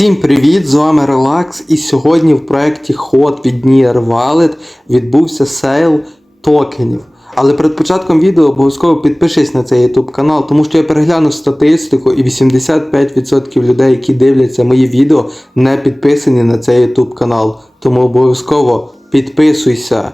Всім привіт! З вами Relax і сьогодні в проєкті Hot від Near Wallet відбувся сейл токенів. Але перед початком відео обов'язково підпишись на цей YouTube канал, тому що я переглянув статистику і 85% людей, які дивляться мої відео, не підписані на цей YouTube канал. Тому обов'язково підписуйся.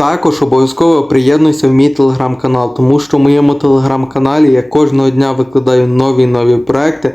Також обов'язково приєднуйся в мій телеграм-канал, тому що в моєму телеграм-каналі я кожного дня викладаю нові нові проекти,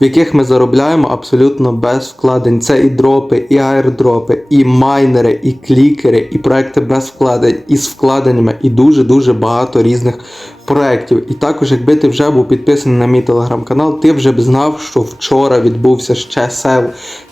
в яких ми заробляємо абсолютно без вкладень. Це і дропи, і аірдропи, і майнери, і клікери, і проекти без вкладень, і з вкладеннями, і дуже-дуже багато різних проєктів. І також, якби ти вже був підписаний на мій телеграм-канал, ти вже б знав, що вчора відбувся ще сел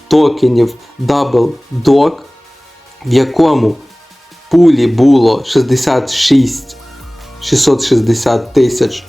токенів Double Dog, в якому пулі було 66 660 тисяч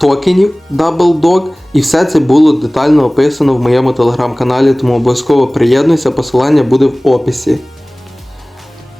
токенів Double Dog, і все це було детально описано в моєму телеграм-каналі, тому обов'язково приєднуйся, посилання буде в описі.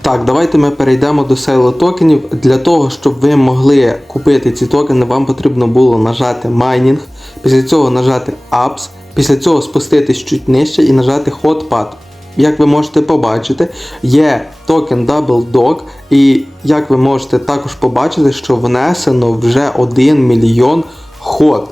Так, давайте ми перейдемо до сейлу токенів. Для того, щоб ви могли купити ці токени, вам потрібно було нажати майнінг, після цього нажати Apps, після цього спуститись чуть нижче і нажати Hotpad. Як ви можете побачити, є токен DoubleDog, і як ви можете також побачити, що внесено вже 1 мільйон ход.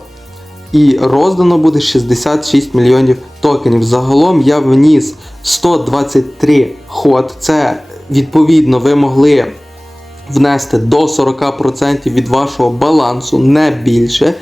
І роздано буде 66 мільйонів токенів. Загалом я вніс 123 ход. Це відповідно ви могли внести до 40% від вашого балансу, не більше.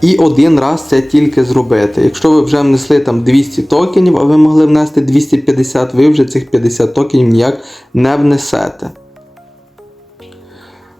І один раз це тільки зробити. Якщо ви вже внесли там 200 токенів, а ви могли внести 250, ви вже цих 50 токенів ніяк не внесете.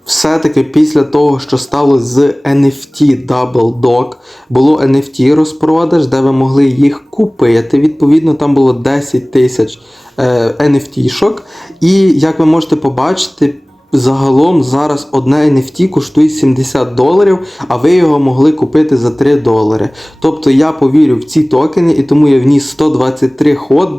Все-таки після того, що стало з NFT Double Dog, було NFT розпродаж, де ви могли їх купити. Відповідно, там було 10 тисяч е, NFT-шок. І як ви можете побачити, загалом зараз одне NFT коштує 70 доларів, а ви його могли купити за 3 долари. Тобто я повірю в ці токени, і тому я вніс 123 ход.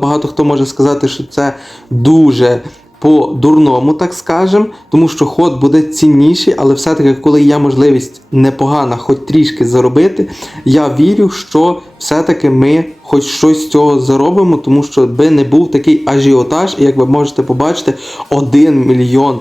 Багато хто може сказати, що це дуже по-дурному, так скажем, тому що ход буде цінніший, але все-таки, коли є можливість непогана, хоч трішки заробити, я вірю, що все-таки ми хоч щось з цього заробимо, тому що би не був такий ажіотаж, і як ви можете побачити, 1 мільйон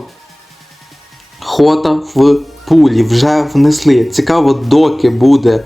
хота в пулі вже внесли. Цікаво, доки буде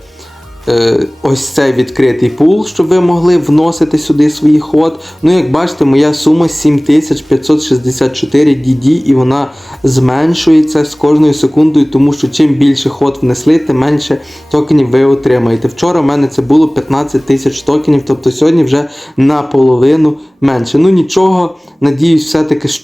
ось цей відкритий пул, щоб ви могли вносити сюди свій ход. Ну, як бачите, моя сума 7564 DD і вона зменшується з кожною секундою, тому що чим більше ход внесли, тим менше токенів ви отримаєте. Вчора в мене це було 15 тисяч токенів, тобто сьогодні вже наполовину менше. Ну нічого, надіюсь, все-таки з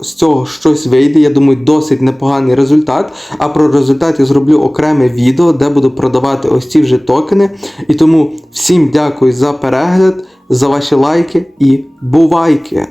з цього щось вийде. Я думаю, досить непоганий результат. А про результат я зроблю окреме відео, де буду продавати ось ці вже токени. І тому всім дякую за перегляд, за ваші лайки і бувайки!